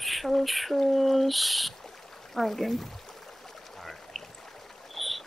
Socials. Alright, game. Alright.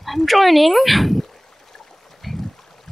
I'm joining.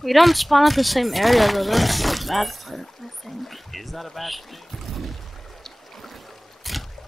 We don't spawn at the same area though, that's the bad part, I think. Is that a bad thing?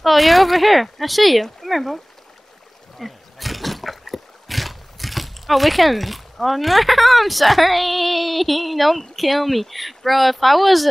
Oh, you're over here. I see you. Come here, bro. Oh, Oh, we can. Oh no, I'm sorry. Don't kill me, bro. If I was,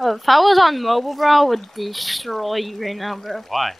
oh, if I was on mobile, bro, I would destroy you right now, bro. Why?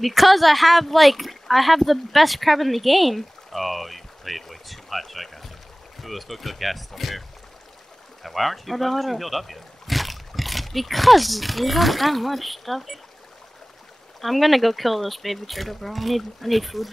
Because I have like, I have the best crab in the game. Oh, you played way too much. I got you. Ooh, let's go kill guest over here. Why aren't you, Hold why on, aren't you healed up yet? Because there's not that much stuff. I'm gonna go kill this baby turtle, bro. I need, I need food.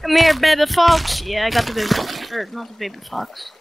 Come here, baby fox. Yeah, I got the baby, or not the baby fox.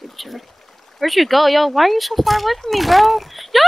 Baby turtle. Where'd you go, yo? Why are you so far away from me, bro? Yo!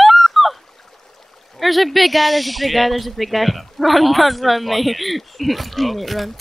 There's a big guy. There's a big guy. There's a big guy. You got a Run, run, run, mate. Mate, run.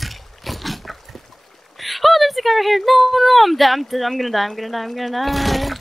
Oh, there's a guy right here. No, no, I'm dead. I'm dead. I'm gonna die. I'm gonna die. I'm gonna die.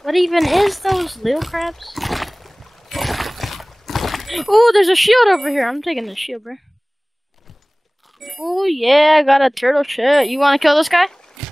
What even is those little crabs? Oh, there's a shield over here. I'm taking the shield, bro. Oh yeah, I got a turtle shit. You wanna kill this guy?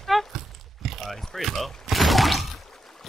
Huh? Uh, he's pretty low.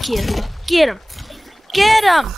Get him. Get him. Get him.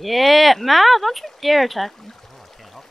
Yeah, Mal, don't you dare attack me. I can't help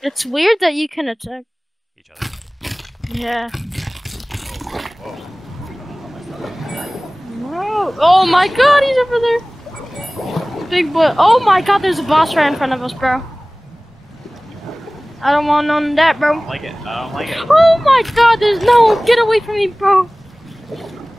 it. It's weird that you can attack. Each other. Yeah. Whoa. No. Oh my god, he's over there. Big boy. Oh my god, there's a boss right in front of us, bro. I don't want none of that, I bro. don't like it. I don't like it. Oh my god, there's no. Get away from me, bro.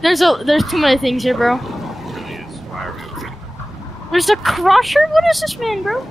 There's a. There's too many things here, bro. There's a crusher. What is this man, bro?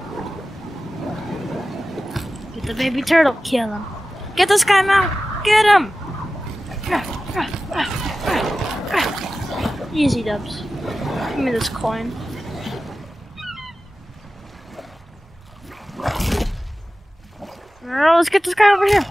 Get the baby turtle. Kill him. Get this guy out. Get him. Easy dubs. Give me this coin. Let's get this guy over here. Uh,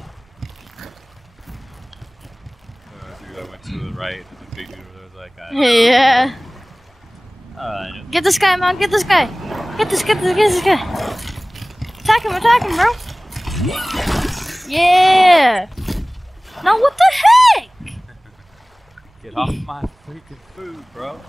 dude, I went to the right, and the big dude over there like, Yeah. uh, Get this guy, man. Get this guy. Get this, get this, get this guy. Attack him, attack him, bro. Yeah. Now what the heck? Get off my freaking food, bro.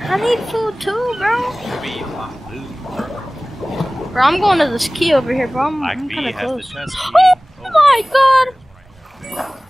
I need food too, bro. Me my food, bro. Bro, I'm going to this key over here, bro. I'm, Black I'm kind of close. chest key. Oh my god.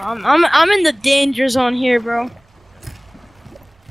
There. I'm, I'm, in the danger zone here, bro.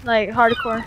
Like hardcore.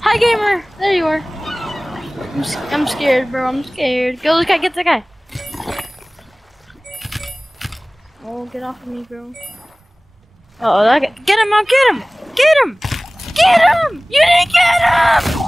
Hi, gamer. There you are. I'm, I'm scared, bro. I'm scared. Go, look guy. Get the guy. Oh, get off of me, bro. Uh oh, that guy. Get him out. Get him. Get him. Get him. You didn't get him.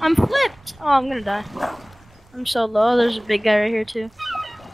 I'm flipped. Oh, I'm gonna die. I'm so low. There's a big guy right here too.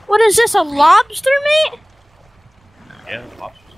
What is this? A lobster, mate? Yeah, the lobsters.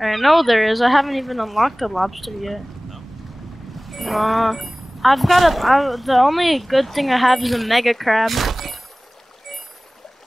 I know there is. I haven't even unlocked a lobster yet. No. Uh, I've got a. I, the only good thing I have is a mega crab.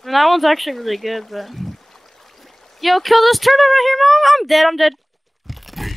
And that one's actually really good, but. Yo, kill this turtle right here, mom! I'm dead, I'm dead.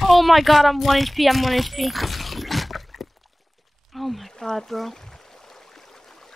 Oh my god, I'm 1 HP, I'm 1 HP. Oh my god, bro.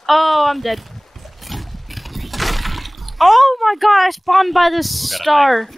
Oh, I'm dead. Oh my god, I spawned by the star.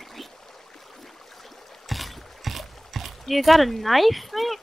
You got a knife, mate?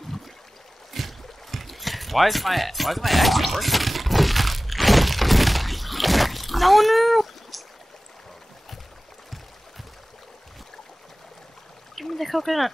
Why is my why is my axe working? No, no, no. Give me the coconut.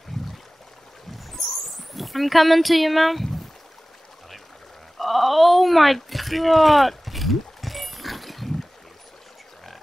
I'm coming to you, man. I don't even know Oh my god. This is trash.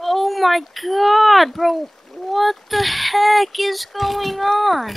Oh my god, bro. What the heck is going on?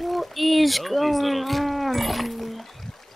What is going little- on here?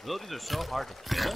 Are so hard to kill.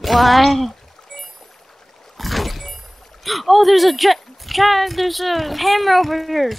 Why? Oh, there's a jet there's a hammer over here.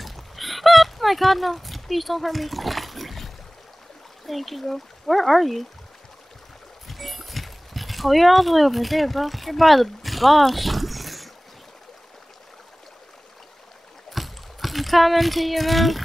Oh my god, no. Please don't hurt me. Thank you, bro. Where are you? Oh, you're all the way over there, bro. You're by the boss. I'm coming to you, man.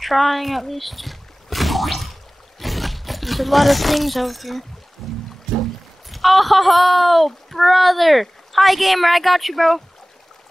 Trying at least. There's a lot of things over here. Oh, brother! Hi, gamer. I got you, bro.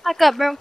Back up, bro.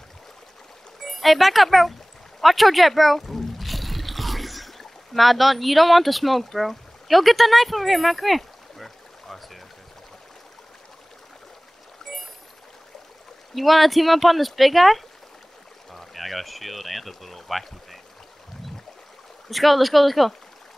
Hey, back up, bro. Watch your jet, bro. Nah, don't. You don't want the smoke, bro. Yo, get the knife over here, man. Come here. Where? Oh, I see. Okay. You want to team up on this big guy? Uh, yeah, I got a shield and a little wacky thing. Let's go. Let's go. Let's go.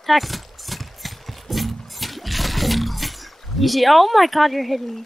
Attack. Easy. Oh my God, you're hitting me.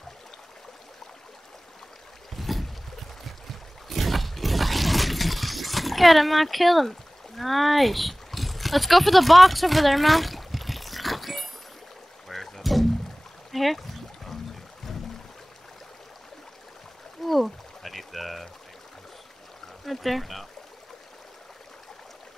Get him, I kill him. Nice. Let's go for the box over there, man. Where is that? Right here. Oh, Ooh, I need the thing. right there.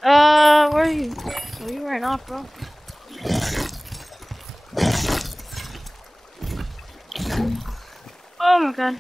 Uh, where are you? Oh, you ran off, bro. Oh my god.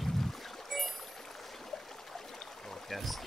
Oh, guess.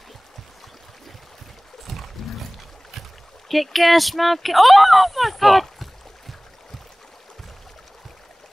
Get gas, man. Get oh my god. Fuck.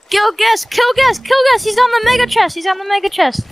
Kill gas, kill gas, kill gas. He's on the mega chest. He's on the mega chest.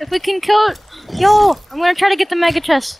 If we can kill. Yo, I'm gonna try to get the mega chest.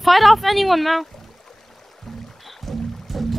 Fight off anyone, man.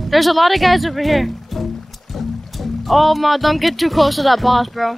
There's a lot of guys over here. Oh my, don't get too close to that boss, bro.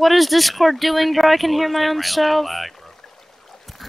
What is Discord doing, bro? I can hear my own self. Lag, bro.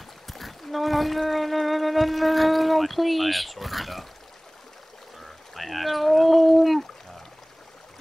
No, no, no, no, no, no, no, no, no, no, please. My sword right up. Or my axe right No. Uh,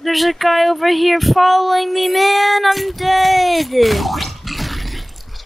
There's a guy over here following me, man. I'm dead.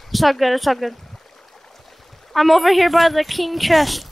It's all good. It's all good. I'm over here by the king chest.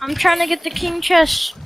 I'm trying to get the king chest.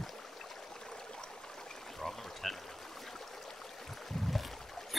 we're all number 10.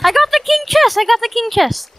I got the king chest. I got the king chest.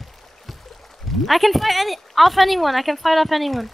I can fight any off anyone. I can fight off anyone.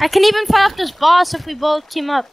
I can even fight off this boss if we both team up.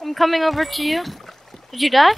I'm coming over to you. Did you die?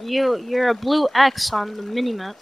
You you're a blue X on the minimap.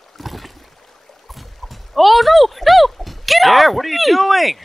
Oh no! No! Get There, off what are you doing?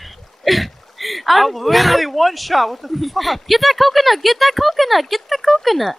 I'm- I'm literally one shot. What the fuck? Get that coconut! Get that coconut! Get the coconut!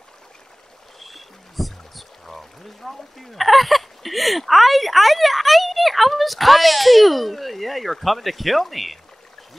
Jesus, bro. What is wrong with you? I I I didn't. I was coming to you. Uh, Yeah, you were coming to kill me.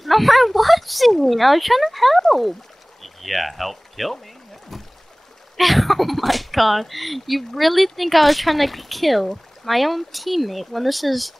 No, I wasn't. I was trying to help. Yeah, help kill me. Yeah. oh my god! You really think I was trying to kill my own teammate when this is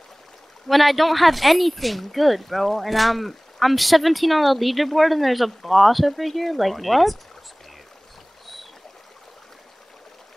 when I don't have anything good, bro? And I'm I'm 17 on the leaderboard and there's a boss over here. Like Oh, I what? get some more speed. This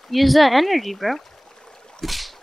is- Use that energy, bro.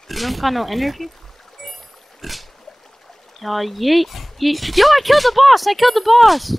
You don't got no energy? Oh, yeet, yeet. Yo, I killed the boss! I killed the boss!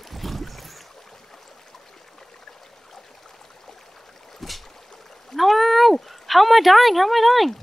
No, no, no! How am I dying? How am I dying?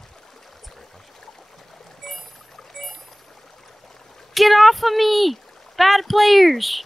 Get off of me! Bad players!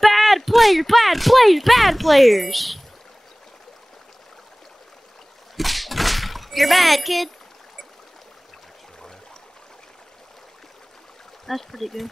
Bad players! Bad players! Bad players! You're bad, kid. That's pretty good.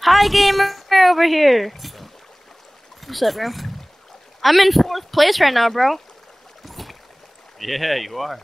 Hi, gamer over here. What's up, bro? I'm in fourth place right now, bro. Yeah, you are.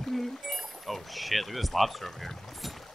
Mhm. Oh shit, look at this lobster over here.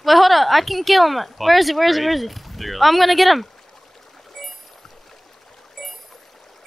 Wait, hold up. I can kill him. Where is he? Where is he? Where is he? So I'm gonna get him.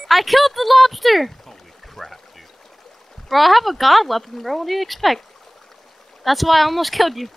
I killed the lobster. Bro, I have a god weapon, bro. What do you expect? That's why I almost killed you.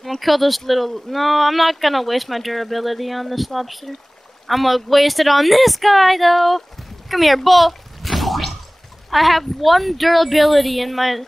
I'm gonna kill this little. No, I'm not gonna waste my durability on this lobster. I'm gonna waste it on this guy, though. Come here, bull. I have one durability in my.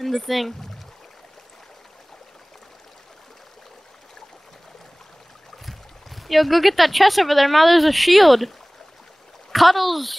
in the thing. Yo, go get that chest over there, Ma. There's a shield. Cuddles.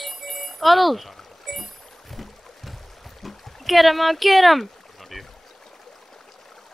Cuddles. Get him, Ma. Get him. It's going to you.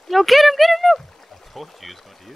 No, get him, get him, no. I told you it's going to you.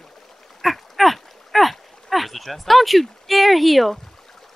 Ah, ah, ah. Where's the chest? Don't you dare heal.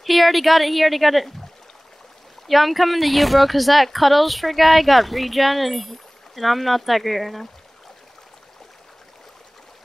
He already got it. He already got it. Yo, I'm coming to you, bro, because that Cuddles for guy got regen, and, and I'm not that great right now.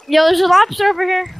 Yo, there's a lobster over here.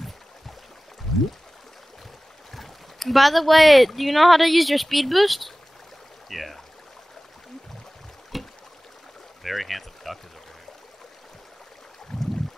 By the way, do you know how to use your speed boost? Yeah. Very handsome duck is over here.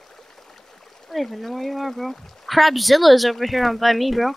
I don't even know where you are, bro. Crabzilla is over here on by me, bro.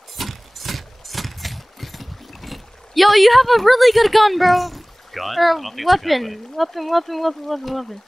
Yo, you have a really good gun, bro. Gun? Or I don't think it's a gun, weapon. weapon, weapon, weapon, weapon, weapon.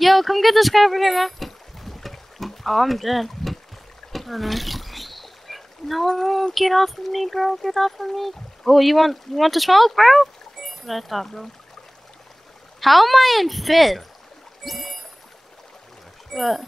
Yo, come get this guy over here, man. Oh, I'm dead. Oh no. No, no, get off of me, bro. Get off of me. Oh, you want you want to smoke, bro? That's what I thought, bro. How am I in fifth? What?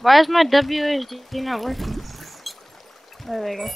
Why is my WSD not working? There we go.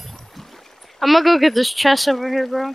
I'm gonna go get this chest over here, bro.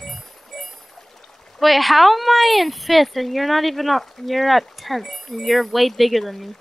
Wait, how am I in fifth and you're not even up? You're at tenth and you're way bigger than me.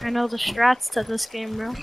I know the strats to this game, bro.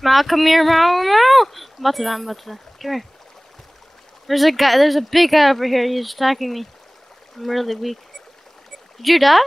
Mal, come here, Mal, Mal. I'm about to die, I'm about to die. Come here. There's a guy, there's a big guy over here. He's attacking me. I'm really weak. Did you die?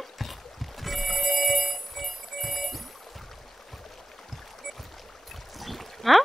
Huh?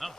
No.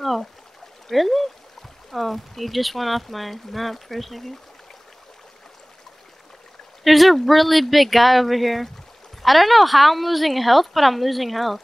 Oh. Really? Oh, you just went off my map for a second. There's a really big guy over here. I don't know how I'm losing health, but I'm losing health.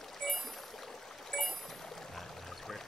That, that's weird.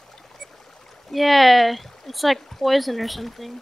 Yeah, it's like poison or something.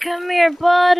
Come here, bud.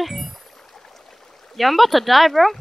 Yeah, I'm about to die, bro.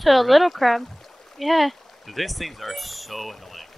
To a little crab. Yeah, Dude, these things are so annoying.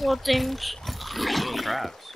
little things. Little crabs.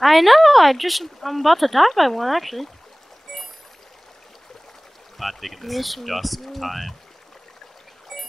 I know. I just I'm about to die by one actually. I'm not thinking this Yes, is we just time.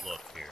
Look here.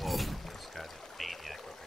Whoa, this guy's a maniac over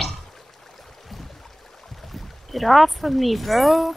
here. Get off of me, bro.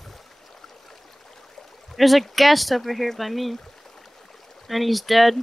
There's a guest over here by me. And he's dead.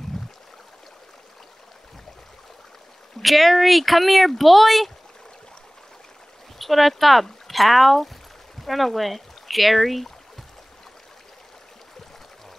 Jerry, come here, boy! That's what I thought, pal. Run away. Jerry, Oh,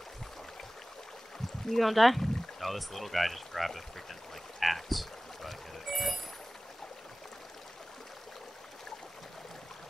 fuck. you gonna die? No, this little guy just grabbed a freaking, like, axe. So I get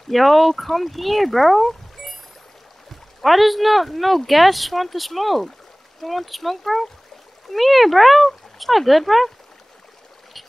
it. Yo, come here, bro. Why does no no guest want to smoke? You don't want to smoke, bro? Come here, bro. It's not good, bro.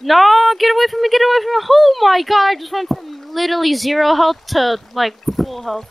No, get away from me, get away from me. Oh my god, I just went from literally zero health to like full health.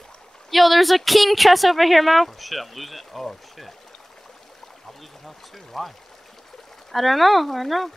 Yo, there's a king chest over here, Mal. Oh shit, I'm losing. Oh shit. I'm losing health too. Why? I don't know, I know.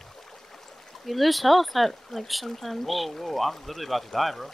You lose health at like sometimes. Whoa, whoa, I'm literally about to die, bro.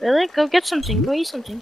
Really? Go get something. Go eat something.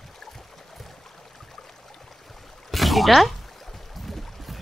Did you die?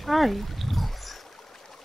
Where are you?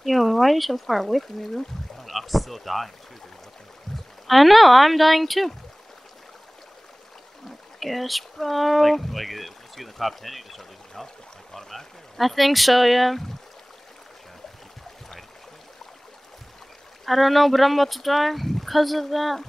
Yo, why are you so far away from me, bro? I'm, I'm still dying too, dude. What the what's going on? I know, I'm dying too. I guess, bro. Like, like once you get in the top 10, you just start losing health, like automatically? I think so, yeah. Okay, keep fighting shit. I don't know, but I'm about to die because of that.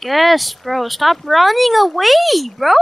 Guess, bro. Stop running away, bro.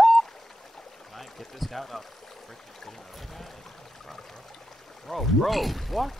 I get this guy without freaking getting another guy? Bro, bro, what?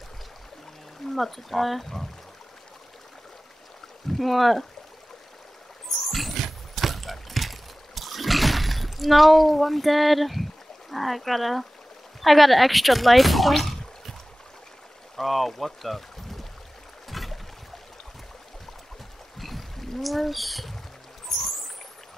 I'm about to die. What? No, I'm dead. I gotta. I got an extra life though. Oh, what the? Yes.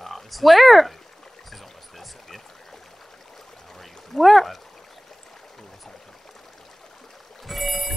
Wow, this is Where? probably- This is almost this. be it for her. Now we're using Where- five of those. Ooh, what's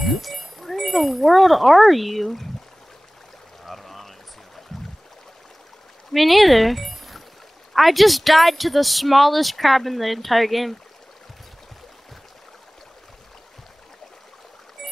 happening? Where in the world are you? I don't know. I don't even see him right now. Me neither. I just died to the smallest crab in the entire game.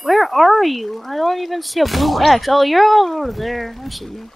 Where are you? I don't even see a blue X. Oh, you're all over there. I see you.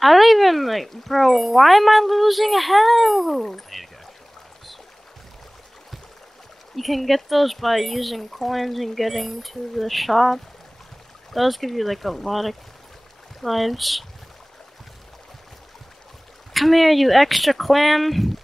I don't even like, bro. Why am I losing health? I need to get extra lives. You can get those by using coins and getting to the shop. Those give you like a lot of lives. Come here, you extra clam.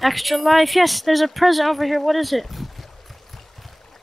Extra life. Yes, there's a present over here. What is it?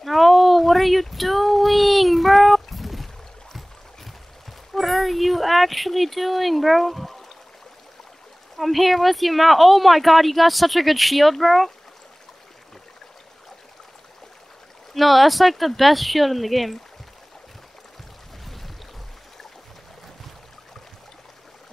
No, what are you doing, bro? What are you actually doing, bro? I'm here with you, Mal. Oh my god, you got such a good shield, bro. No, that's like the best shield in the game.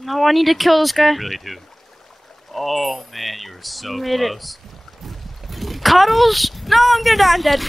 No, I need to kill this You guy. really do. Oh man, you were so Made it. close. Cuddles? No, I'm gonna die. I'm dead.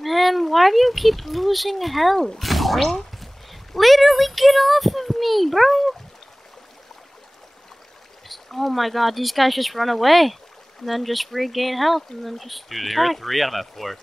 Man, why do you keep losing health, bro? Literally get off of me, bro. Oh my god, these guys just run away. And then just regain health and then just Dude, you're at attack. three, I'm at four.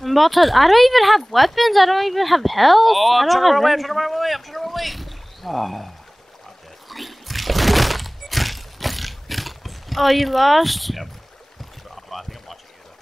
I'm about to I don't even have weapons, I don't even have health. Oh, I I'm don't trying to run have away, I'm trying to run away, I'm trying to run away. Oh you lost? Yep. I think I'm watching you though.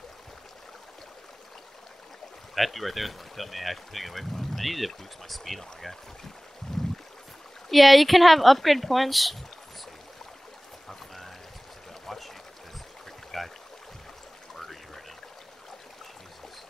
That dude right there is going to kill me. I actually couldn't get away from him. I need to boost my speed on my guy. Yeah, you can have upgrade points. Let's see. How can I? specifically- I'm watching this freaking guy murder you right now. Jesus.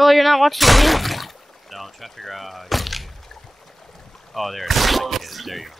Oh, you're not watching me? No, I'm trying to figure out how I can. Oh, there it is. There it is. There you go.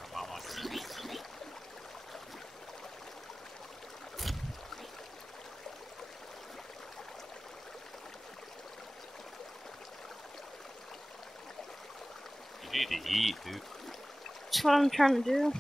You need to eat, dude. That's what I'm trying to do.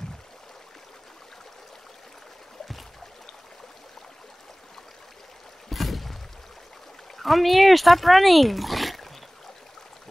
Come here, stop running.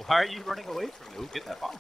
Why are you running away from me? Ooh, get that bomb.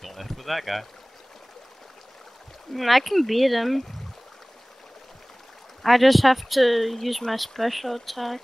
Don't F with that guy. Mm, I can beat him. I just have to use my special attack.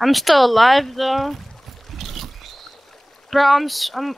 I'm still alive though. Bro, I'm I'm,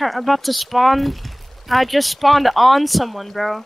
I'm about to spawn. I just spawned on someone, bro.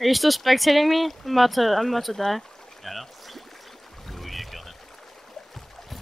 Are you still spectating me? I'm about to I'm about to die. Yeah, I know. Ooh, you need kill him.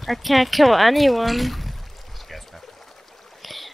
I can't kill anyone. This guy's crap.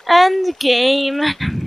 End game.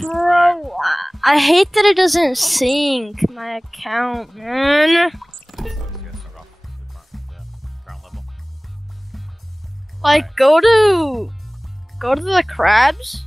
Bro, I- hate that it doesn't sync my account, man. So gotta start off the front, the ground level. Like, go to, go to the crabs.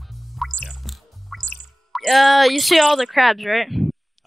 Uh, you see all the crabs, right? Uh,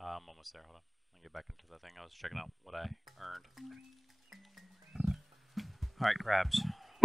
I'm almost there. Hold on. Let me get back into the thing. I was checking out what I earned. Alright, crabs.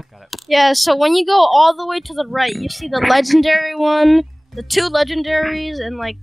Got it. Yeah. So when you go all the way to the right, you see the legendary one, the two legendaries, and like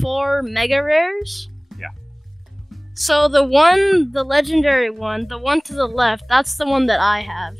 four mega rares. Yeah. So the one, the legendary one, the one to the left, that's the one that I have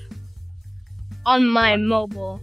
on my mobile.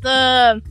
The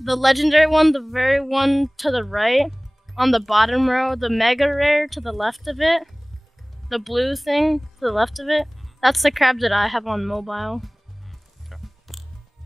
the legendary one, the very one to the right, on the bottom row, the mega rare to the left of it, the blue thing to the left of it. That's the crab that I have on mobile. Okay.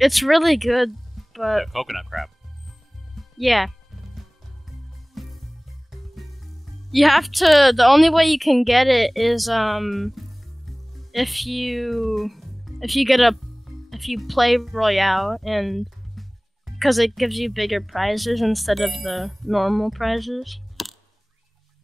It's really good, but the coconut crab. Yeah. You have to the only way you can get it is um if you if you get a if you play Royale and because it gives you bigger prizes instead of the normal prizes.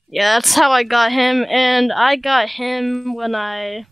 Yeah, that's how I got him, and I got him when I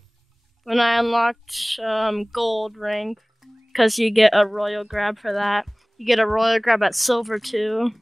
when I unlocked um, gold rank because you get a royal grab for that. You get a royal grab at silver too.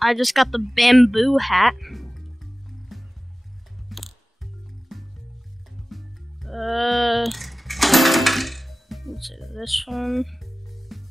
I just got the bamboo hat. Uh, let's see this one.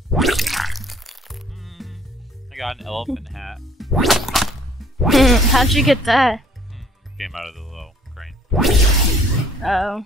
Hmm, I got an elephant hat. How'd you get that? Came out of the little crane. Oh.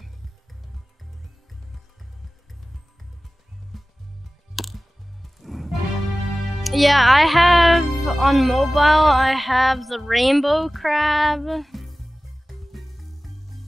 Yeah, I have on mobile. I have the rainbow crab.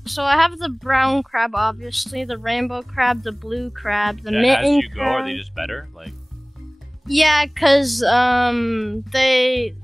So I have the brown crab, obviously, the rainbow crab, the blue crab, the Yeah, mitten as you go, crab. are they just better? Like, Yeah, cause um they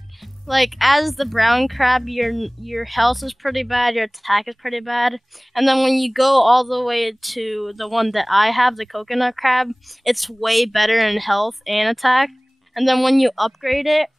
like as the brown crab, your your health is pretty bad, your attack is pretty bad, and then when you go all the way to the one that I have, the coconut crab, it's way better in health and attack. And then when you upgrade it,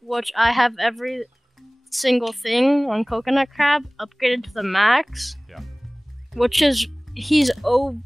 which I have every single thing on coconut crab upgraded to the max, Yeah. which is he's OP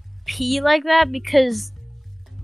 like that because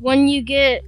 when you get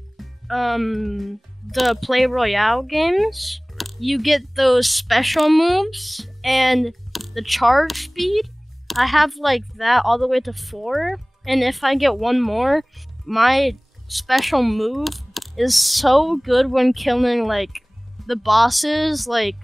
um the play royale games you get those special moves and the charge speed. I have like that all the way to four. And if i get one more my special move is so good when killing like the bosses like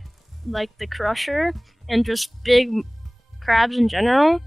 like the crusher and just big crabs in general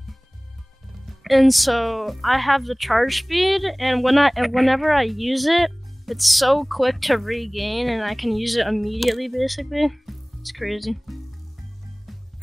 and so i have the charge speed and when i and whenever i use it it's so quick to regain, and I can use it immediately, basically. It's crazy.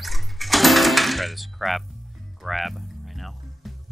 try this crab grab right now.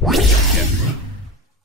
Yeah.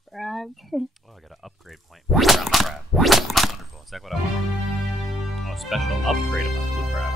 Brag. Oh, I got an upgrade Brown crab. Wonderful. Is that what I want? Oh, special upgrade my blue crab.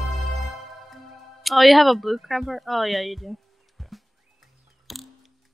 Oh, you have a blue crab? Or- oh, yeah, you do.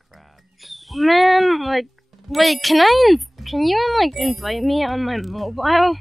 Crabs. Man, like, wait, can I, in- can you, like, invite me on my mobile? Uh,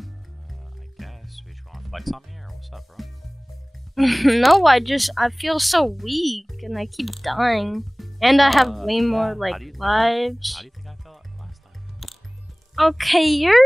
I guess. We just want flex on me, or what's up, bro? no, I just, I feel so weak, and I keep dying. And I have Uh, way yeah. more, How like, you lives. How do you Okay, your,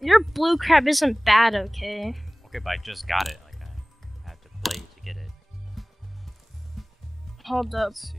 your blue crab isn't bad, okay? Okay, but I just got it. Like, I had to play to get it. Hold up. Let's see.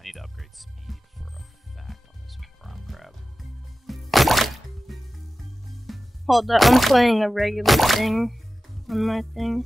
I need to upgrade speed for a fact on this brown crab. Hold up, I'm playing a regular thing on my thing.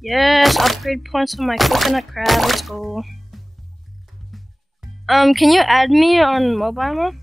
Yes, upgrade points on my coconut crab. Let's go. Um, can you add me on mobile? Mo?